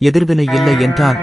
எதிர்வினை இல்லை என்றார்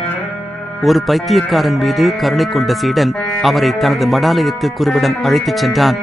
ஒரு பைத்தியக்காரன் மீது கருணை கொண்ட சீடன் அவரை தனது மடாலயத்து குருவிடம் அழைத்துச் சென்றான்.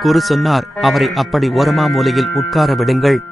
குரு சொன்னார் அவரை அப்படி ஓரமா மூலையில் உட்கார விடுங்கள்.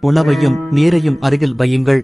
உணவையும் நீரையும் அருகில் வையுங்கள்.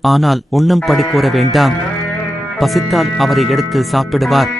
ஆனால் உண்ணும் படி கூற வேண்டாம். பசித்தால் அவரை எடுத்து சாப்பிடுவார்.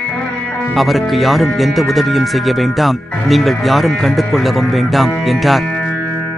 அவருக்கு யாரும் எந்த உதவியும் செய்ய வேண்டாம். நீங்கள் யாரும் கண்டு கொள்ளவும் வேண்டாம் என்றார்.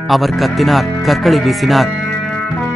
அவர் கத்தினார் கற்களை வீசினார்.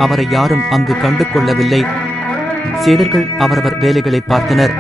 அவரை யாரும் அங்கு கண்டு கொள்ளவில்லை சீடர்கள் அவரவர் வேலைகளை பார்த்தனர்.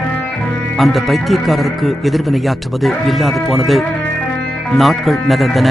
அந்த பைத்தியக்காரருக்கு எதிர்வினையாற்றுவது இல்லாது போனது. நாட்கள் நகர்ந்தன.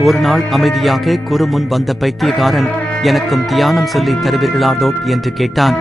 ஒரு நாள் அமைதியாக குறு முன் வந்த பைத்தியக்காரன் எனக்கும் தியானம் சொல்லி தருவீர்களாடோ என்று கேட்டான்.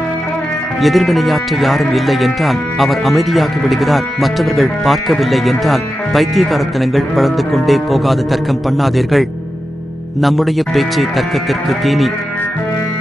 எதிர்வினையாற்ற யாரும் இல்லை என்றால் அவர் அமைதியாகி விடுகிறார். மற்றவர்கள் பார்க்கவில்லை என்றால் பைத்தியகாரத்தனங்கள் வளர்ந்து கொண்டே போகாது. தர்க்கம் பண்ணாதீர்கள். நம்முடைய பேச்சை தர்க்கத்திற்கு தீனி.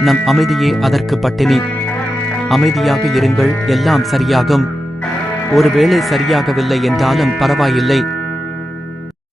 நம் அமைதியே அதற்கு பட்டினி. அமைதியாக இருங்கள் எல்லாம் சரியாகும். ஒருவேளை சரியாகவில்லை என்றாலும் பரவாயில்லை.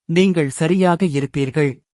நீங்கள் சரியாக இருப்பீர்கள்.